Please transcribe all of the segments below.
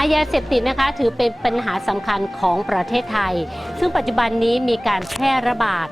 ายาเสพติดนะคะ ถือเป็นปัญหาสำคัญของประเทศไทย ซึ่งปัจจุบันนี้มีการแพร่ระบาด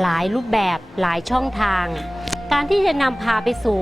หลายรูปแบบหลายช่องทาง การที่จะนำพาไปสู่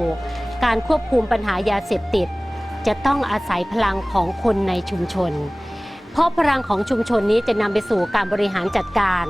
การควบคุมปัญหายาเสพติด จะต้องอาศัยพลังของคนในชุมชน เพราะพลังของชุมชนนี้จะนำไปสู่การบริหารจัดการ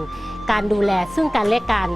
การดูแลซึ่งกันและกัน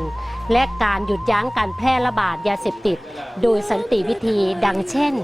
และการหยุดยั้งการแพร่ระบาดยาเสพติด โดยสันติวิธีดังเช่น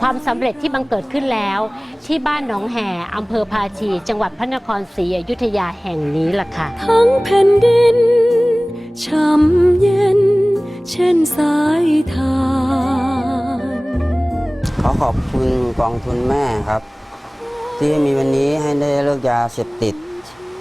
ความสำเร็จที่บังเกิดขึ้นแล้ว ที่บ้านหนองแห่อำเภอภาชี จังหวัดพระนครศรีอยุธยาแห่งนี้ล่ะค่ะ ทั้งแผ่นดินช่ำเย็น เช่นสายทานขอขอบคุณกองทุนแม่ครับ ที่มีวันนี้ให้ได้เลิกยาเสพติด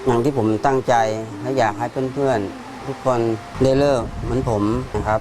อย่างที่ผมตั้งใจและอยากให้เพื่อนๆ ทุกคนได้เลิกเหมือนผมนะครับ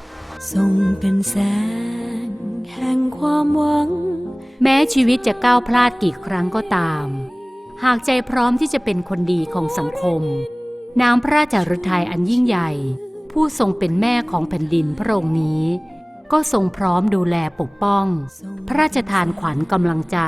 ทรงเป็นแสงแห่งความหวัง แม้ชีวิตจะก้าวพลาดกี่ครั้งก็ตาม หากใจพร้อมที่จะเป็นคนดีของสังคมน้ำพระราชฤทัยอันยิ่งใหญ่ ผู้ทรงเป็นแม่ของแผ่นดินพระองค์นี้ ก็ทรงพร้อมดูแลปกป้อง พระราชทานขวัญกำลังใจ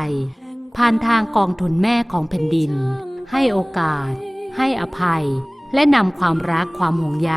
ผ่านทางกองทุนแม่ของแผ่นดิน ให้โอกาส ให้อภัย และนำความรักความห่วงใย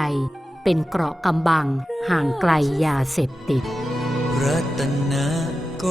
เป็นเกราะกำบังห่างไกลยาเสพติด รัตนโก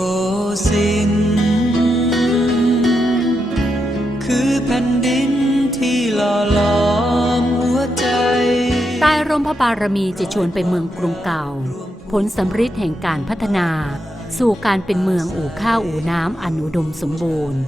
สินทร์คือแผ่นดินที่หล่อหลอมหัวใจ ใต้ร่มพระบารมีจะชวนไปเมืองกรุงเก่า ผลสำฤทธิ์แห่งการพัฒนา สู่การเป็นเมืองอู่ข้าวอู่น้ำอันอุดมสมบูรณ์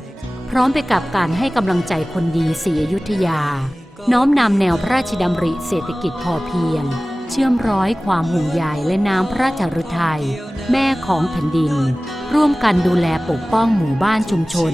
พร้อมไปกับการให้กำลังใจคนดีศรีอยุธยา น้อมนำแนวพระราชดำริเศรษฐกิจพอเพียง เชื่อมร้อยความห่วงใยและน้ำพระราชฤทัยแม่ของแผ่นดิน ร่วมกันดูแลปกป้องหมู่บ้านชุมชน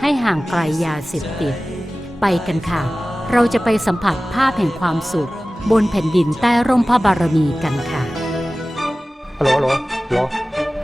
ให้ห่างไกลยาเสพติด ไปกันค่ะ เราจะไปสัมผัสภาพแห่งความสุข บนแผ่นดินใต้ร่มพระบารมีกันค่ะฮัลโหลฮัลโหล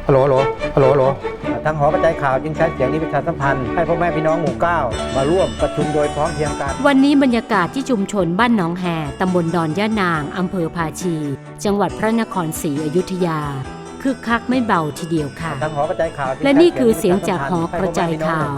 ฮัลโหลฮัลโหลฮัลโหลฮัลโหล ทางหอกระจายข่าวจึงใช้เสียงนี้ประชาสัมพันธ์ให้พ่อแม่พี่น้องหมู่เก้ามาร่วมประชุมโดยพร้อมเพรียงกัน วันนี้บรรยากาศที่ชุมชนบ้านหนองแห่ตำบลดอนย่านางอำเภอภาชี จังหวัดพระนครศรีอยุธยาคึกคักไม่เบาทีเดียวค่ะทางหอกระจายข่าวจึงและใช้นี่คือนี้เสียงจากหอกระจายข่าว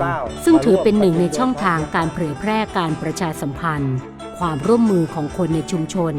ซึ่งถือเป็นหนึ่งในช่องทางการเผยแพร่การประชาสัมพันธ์ ความร่วมมือของคนในชุมชน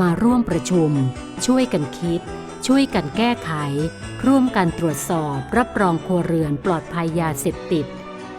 มาร่วมประชุม ช่วยกันคิด ช่วยกันแก้ไข ร่วมกันตรวจสอบรับรองครัวเรือนปลอดภัยยาเสพติด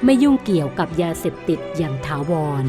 ไม่ยุ่งเกี่ยวกับยาเสพติดอย่างถาวร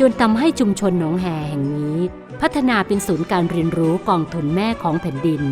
จนทำให้ชุมชนหนองแหแห่งนี้ พัฒนาเป็นศูนย์การเรียนรู้กองทุนแม่ของแผ่นดิน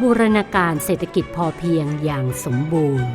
บูรณาการเศรษฐกิจพอเพียงอย่างสมบูรณ์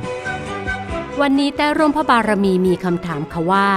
วันนี้แต่ร่มพระบารมีมีคำถามค่ะว่า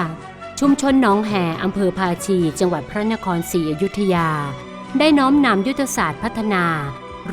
ชุมชนหนองแห่อำเภอภาชี จังหวัดพระนครศรีอยุธยา ได้น้อมนำยุทธศาสตร์พัฒนา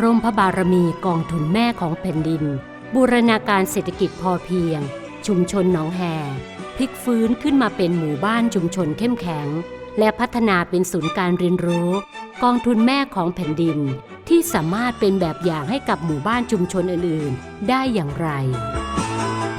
ร่มพระบารมีกองทุนแม่ของแผ่นดิน บูรณาการเศรษฐกิจพอเพียง ชุมชนหนองแห่พลิกฟื้นขึ้นมาเป็นหมู่บ้านชุมชนเข้มแข็ง และพัฒนาเป็นศูนย์การเรียนรู้ กองทุนแม่ของแผ่นดิน ที่สามารถเป็นแบบอย่างให้กับหมู่บ้านชุมชนอื่นๆ ได้อย่างไร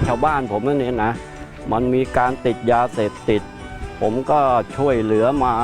ชาวบ้านผมนั่นเนี่ยนะมันมีการติดยาเสพติด ผมก็ช่วยเหลือมา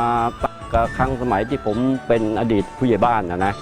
ครั้งสมัยที่ผมเป็นอดีตผู้ใหญ่บ้านนะนะ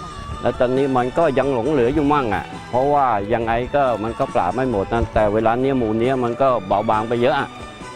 แล้วตอนนี้มันก็ยังหลงเหลืออยู่มั่งอะ เพราะว่ายังไงก็มันก็ปราบไม่หมดนั่นแต่เวลาเนี้ยหมู่เนี้ยมันก็เบาบางไปเยอะอะ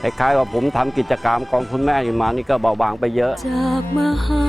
คล้ายๆว่าผมทำกิจกรรมกองทุนแม่อยู่มานี่ก็เบาบางไปเยอะ จากมหา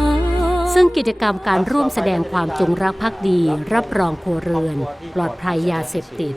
ซึ่งกิจกรรมการร่วมแสดงความจงรักภักดี รับรองครัวเรือน ปลอดภัยยาเสพติด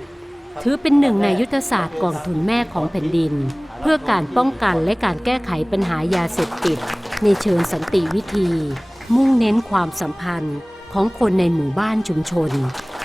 ถือเป็นหนึ่งในยุทธศาสตร์กองทุนแม่ของแผ่นดิน เพื่อการป้องกันและการแก้ไขปัญหายาเสพติด ในเชิงสันติวิธี มุ่งเน้นความสัมพันธ์ ของคนในหมู่บ้านชุมชน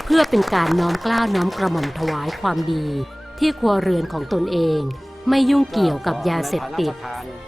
เพื่อเป็นการน้อมกล้าวน้อมกระหม่อมถวายความดี ที่ครัวเรือนของตนเอง ไม่ยุ่งเกี่ยวกับยาเสพติด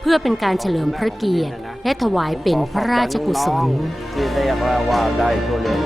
เพื่อเป็นการเฉลิมพระเกียรติ และถวายเป็นพระราชกุศลที่เรียกว่าได้ตัวเหลือ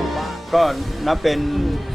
ก็นับเป็น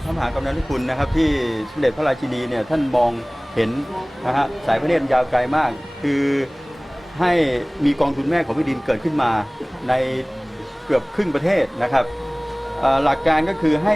พระมหากรุณาธิคุณนะครับ ที่สมเด็จพระราชินีเนี่ยท่านมองเห็นนะฮะสายพระเนตรยาวไกลมาก คือให้มีกองทุนแม่ของพี่ดินเกิดขึ้นมาในเกือบครึ่งประเทศนะครับ หลักการก็คือให้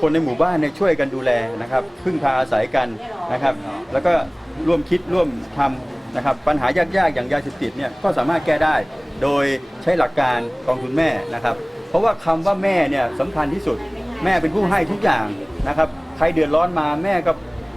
คนในหมู่บ้านเนี่ยช่วยกันดูแลนะครับ พึ่งพาอาศัยกันนะครับ แล้วก็ร่วมคิดร่วมทำนะครับ ปัญหายากๆอย่างยาเสพติดเนี่ยก็สามารถแก้ได้ โดยใช้หลักการกองทุนแม่นะครับ เพราะว่าคำว่าแม่เนี่ยสำคัญที่สุดแม่เป็นผู้ให้ทุกอย่างนะครับ ใครเดือดร้อนมาแม่ก็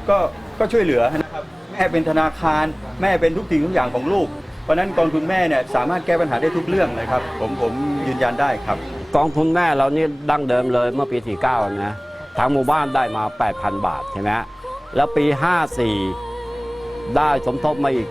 ก็ก็ช่วยเหลือนะครับแม่เป็นธนาคารแม่เป็นทุกสิ่งทุกอย่างของลูก เพราะนั้นกองทุนแม่เนี่ยสามารถแก้ปัญหาได้ทุกเรื่องเลยครับ ผมผมยืนยันได้ครับ กองทุนแม่เรานี่ดั้งเดิมเลยเมื่อปี 49 นะทางหมู่บ้านได้มา 8,000 บาทใช่ไหมแล้วปี 54 ได้สมทบมาอีก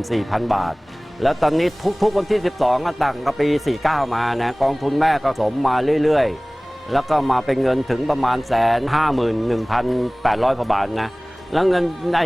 24,000 บาท แล้วตอนนี้ทุกๆวันที่ 12ก็ต่างกับปี 49 มานะกองทุนแม่ก็สมมาเรื่อยๆ แล้วก็มาเป็นเงินถึงประมาณแสนห้าหมื่นหนึ่งพันแปดร้อยกว่าบาทนะแล้วเงินใน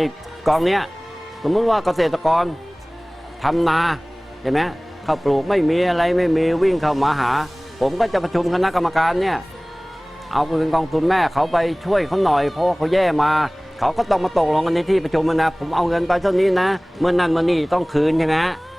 กองเนี้ยสมมติว่าเกษตรกรทำนาใช่ไหมข้าวปลูกไม่มีอะไรไม่มีวิ่งเข้ามาหา ผมก็จะประชุมคณะกรรมการเนี่ยเอาเงินกองทุนแม่เขาไปช่วยเขาหน่อยเพราะว่าเขาแย่มา เขาก็ต้องมาตกลงกันในที่ประชุมนะผมเอาเงินไปเท่านี้นะ เมื่อนั้นเมื่อนี่ต้องคืนใช่ไหม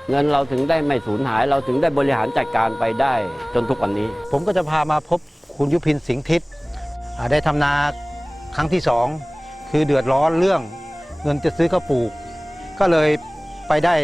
เงินเราถึงได้ไม่สูญหาย เราถึงได้บริหารจัดการไปได้จนทุกวันนี้ ผมก็จะพามาพบคุณยุพินสิงห์ทิศได้ทำนาครั้งที่สองคือเดือดร้อนเรื่องเงินจะซื้อข้าวปลูก ก็เลยไปได้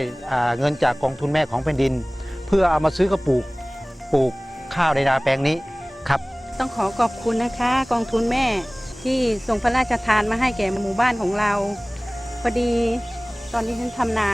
เงินจากกองทุนแม่ของแผ่นดิน เพื่อเอามาซื้อข้าวปลูกปลูก ข้าวในนาแปลงนี้ครับ ต้องขอขอบคุณนะคะ กองทุนแม่ที่ส่งพระราชทานมาให้แก่หมู่บ้านของเรา พอดีตอนนี้ฉันทำนา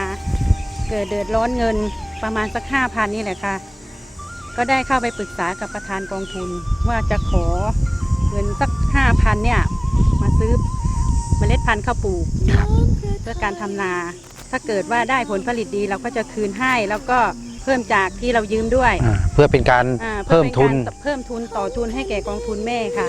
เกิดเดือดร้อนเงินประมาณสักห้าพันนี่แหละค่ะ ก็ได้เข้าไปปรึกษากับประธานกองทุน ว่าจะขอเงินสักห้าพันเนี่ย มาซื้อเมล็ดพันธุ์ข้าวปลูกเพื่อการทำนา ถ้าเกิดว่าได้ผลผลิตดีเราก็จะคืนให้แล้วก็ เพิ่มจากที่เรายืมด้วยอ่าเพื่อเป็นการอ่าเพิ่มทุน พื่อป็การเพิ่มทุนต่อทุนให้แก่กองทุนแม่ค่ะ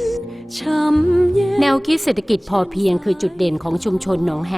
ช้ำเย็นแนวคิดเศรษฐกิจพอเพียงคือจุดเด่นของชุมชนหนองแฮ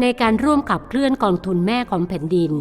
ในการร่วมขับเคลื่อนกองทุนแม่ของแผ่นดิน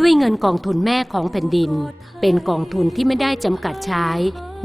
ด้วยเงินกองทุนแม่ของแผ่นดิน เป็นกองทุนที่ไม่ได้จำกัดใช้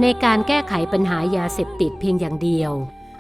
ในการแก้ไขปัญหายาเสพติดเพียงอย่างเดียว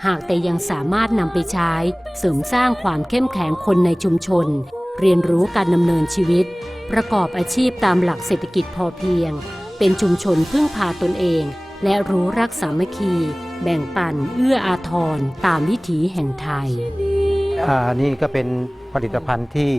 หากแต่ยังสามารถนำไปใช้เสริมสร้างความเข้มแข็งคนในชุมชน เรียนรู้การดำเนินชีวิต ประกอบอาชีพตามหลักเศรษฐกิจพอเพียง เป็นชุมชนพึ่งพาตนเอง และรู้รักสามัคคี แบ่งปันเอื้ออาทรตามวิถีแห่งไทยอ่านี่ก็เป็นผลิตภัณฑ์ที่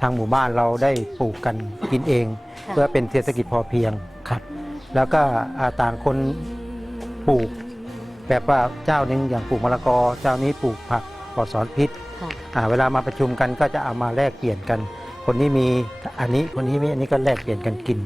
ทางหมู่บ้านเราได้ปลูกกันกินเอง เพื่อเป็นเศรษฐกิจพอเพียงครับ แล้วก็อ่าต่างคนปลูกแบบว่าเจ้าหนึงอย่างปลูกมะละกอ เจ้านี้ปลูกผักปลอดสารพิษค่ะอ่าเวลามาประชุมกันก็จะเอามาแลกเปลี่ยนกัน คนนี้มีอันนี้คนนี้มีอันนี้ก็แลกเปลี่ยนกันกิน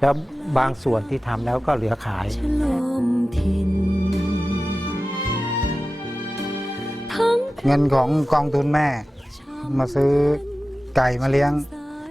แล้วบางส่วนที่ทำแล้วก็เหลือขายชโลมถิ่นทั้งเงินของกองทุนแม่มาซื้อไก่มาเลี้ยง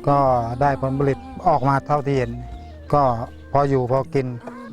ก็ได้ผลผลิตออกมาเท่าที่เห็น ก็พออยู่พอกิน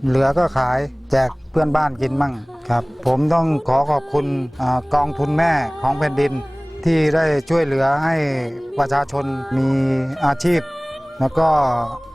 เหลือก็ขายแจกเพื่อนบ้านกินมั่งครับ ผมต้องขอขอบคุณอากองทุนแม่ของแผ่นดิน ที่ได้ช่วยเหลือให้ประชาชนมีอาชีพ แล้วก็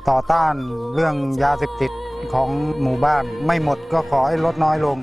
ต่อต้านเรื่องยาเสพติดของหมู่บ้าน ไม่หมดก็ขอให้ลดน้อยลง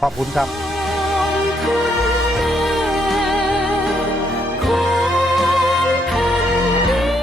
ขอบคุณครับ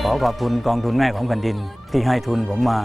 ขอขอบคุณกองทุนแม่ของแผ่นดินที่ให้ทุนผมมา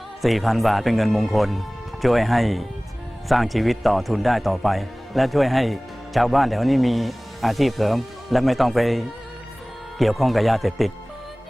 4,000 บาทเป็นเงินมงคล ช่วยให้สร้างชีวิตต่อทุนได้ต่อไป และช่วยให้ชาวบ้านแถวนี้มีอาชีพเสริม และไม่ต้องไปเกี่ยวข้องกับยาเสพติด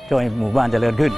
ช่วยหมู่บ้านเจริญขึ้น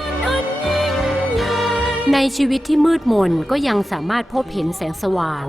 ในชีวิตที่มืดมนก็ยังสามารถพบเห็นแสงสว่าง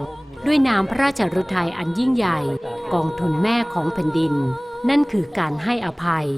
ด้วยนามพระราชฤทัยอันยิ่งใหญ่ กองทุนแม่ของแผ่นดิน นั่นคือการให้อภัย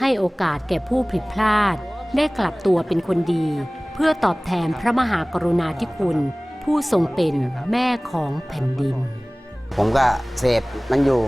ให้โอกาสแก่ผู้ผิดพลาด ได้กลับตัวเป็นคนดี เพื่อตอบแทนพระมหากรุณาธิคุณ ผู้ทรงเป็นแม่ของแผ่นดิน ผมก็เสพมันอยู่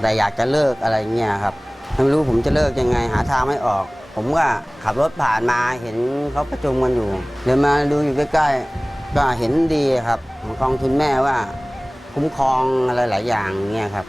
แต่อยากจะเลิกอะไรเงี้ยครับไม่รู้ผมจะเลิกยังไงหาทางไม่ออก ผมก็ขับรถผ่านมาเห็นเขาประชุมกันอยู่เดินมาดูอยู่ใกล้ๆก็เห็นดีครับของกองทุนแม่ว่า คุ้มครองอะไรหลายอย่างเงี้ยครับ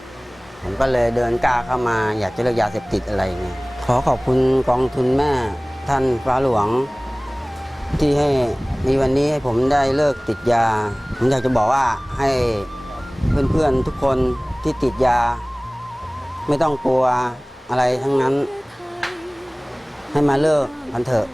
ผมก็เลยเดินกล้าเข้ามา อยากจะเลิกยาเสพติดอะไรเงี้ยขอขอบคุณกองทุนแม่ท่านฟ้าหลวง ที่ให้มีวันนี้ให้ผมได้เลิกติดยา ผมอยากจะบอกว่าให้เพื่อนๆทุกคนที่ติดยา ไม่ต้องกลัวอะไรทั้งนั้น ให้มาเลิกกันเถอะ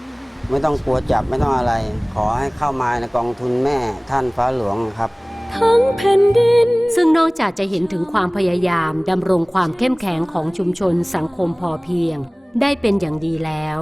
ไม่ต้องกลัวจับไม่ต้องอะไร ขอให้เข้ามาในกองทุนแม่ท่านฟ้าหลวงครับทั้งแผ่นดิน ซึ่งนอกจากจะเห็นถึงความพยายามดำรงความเข้มแข็งของชุมชนสังคมพอเพียง ได้เป็นอย่างดีแล้ว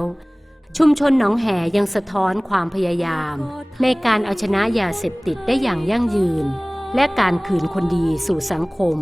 ชุมชนหนองแหยังสะท้อนความพยายาม ในการเอาชนะยาเสพติดได้อย่างยั่งยืน และการคืนคนดีสู่สังคม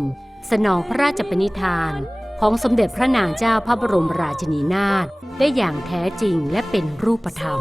สนองพระราชปณิธาน ของสมเด็จพระนางเจ้าพระบรมราชินีนาถได้อย่างแท้จริงและเป็นรูปธรรม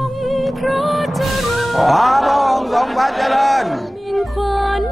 พระเจริญขอพระองค์ทรงพระเจริญมิ่งขวัญ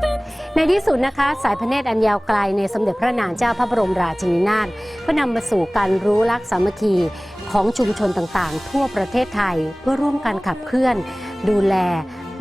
เป็นในที่สุดนะคะ สายพระเนตรอันยาวไกลในสมเด็จพระนางเจ้าพระบรมราชินีนาถก็นำมาสู่การรู้รักสามัคคีของชุมชนต่างๆ ทั่วประเทศไทยเพื่อร่วมกันขับเคลื่อน ดูแล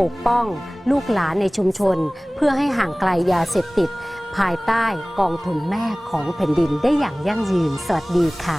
ปกป้อง ลูกหลานในชุมชน เพื่อให้ห่างไกลยาเสพติด ภายใต้กองทุนแม่ของแผ่นดินได้อย่างยั่งยืน สวัสดีค่ะ